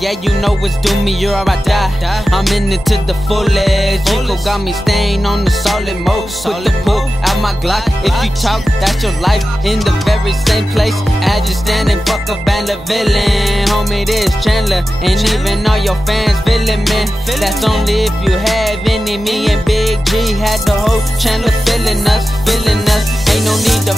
yeah, you know it's do me, you're I die. I'm in it to the fullest. Rico got me staying on the solid mode. Put the pull out my Glock. If you talk, that's your life in the very same place. As you standing, fuck a band of villain. Homie, this Chandler. And even all your fans feeling, man. That's only if you have any. Me and Big G had the whole Chandler feeling us, feeling us. Ain't no need to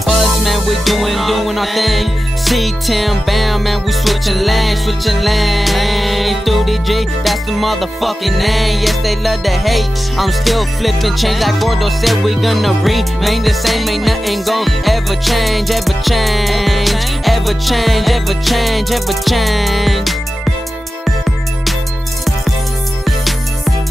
fuss, man. We're doing, doing our thing. See Tim Bam, man. We switching lanes, switching lanes. Through DJ, that's the motherfucking name. Yes, they love to hate. I'm still flipping change like Gordo said. We gonna remain the same. Ain't nothing gon' ever change, ever change, ever change, ever change, ever change. When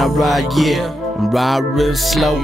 I ride, yeah. I ride real slow.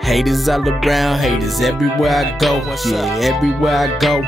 Haters all around, haters everywhere I go. Yeah, everywhere I go,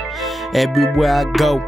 everywhere I go.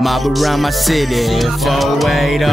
Mob around my city, 480.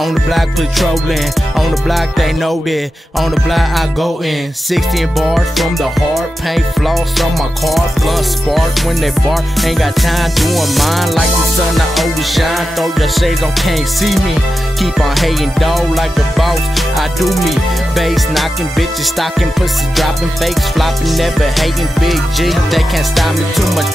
On the block patrolling. On the block, they know that. On the block, I go in. 16 bars from the heart. Paint floss on my car. Blunt spark when they bark. Ain't got time doing mine like the sun, I always shine. Throw your shades on, can't see me. Keep on hating, dog, like a boss. I do me. Bass knocking, bitches stocking, pussy dropping, fakes flopping, never hating. Big G, they can't stop me. Too much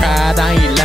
pride, I ain't in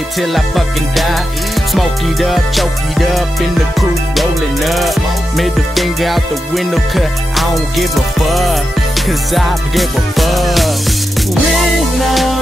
it till I fucking die. Smoke it up, choke it up in the coupe, rolling up. Middle finger out the window, cut. I don't give a fuck, cause I give a fuck. When I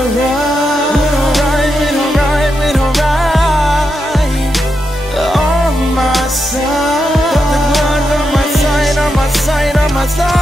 when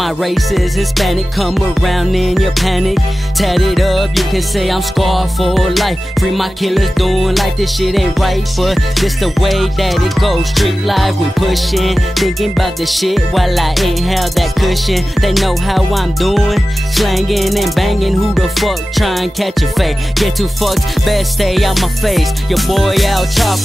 my race is Hispanic. Come around in your panic. Tat it up, you can say I'm scarred for life. Free my killers doing life, this shit ain't right. But this the way that it goes. Street life, we pushing. Thinking about the shit while I inhale that cushion. They know how I'm doing. Slanging and banging, who the fuck try and catch a fake? Get too fucked, best stay out my face. Your boy out chop,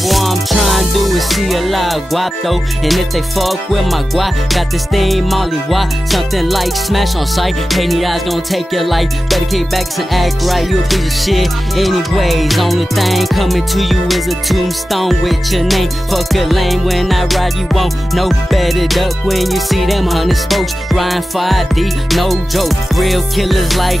what I'm trying to do is see a lot of guap though. And if they fuck with my guap, got this thing Molly Why? Something like smash on sight. Hating eyes gonna take your life. Better kick back and act right, you a piece of shit. Anyways, only thing coming to you is a tombstone with your name. Fuck a lame when I ride, you won't know better duck when you see them hundred spokes. Ryan 5D, no joke. Real killers like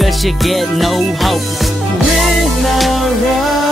us, you get no hope. When I ride,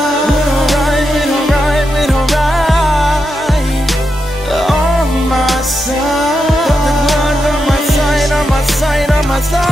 ride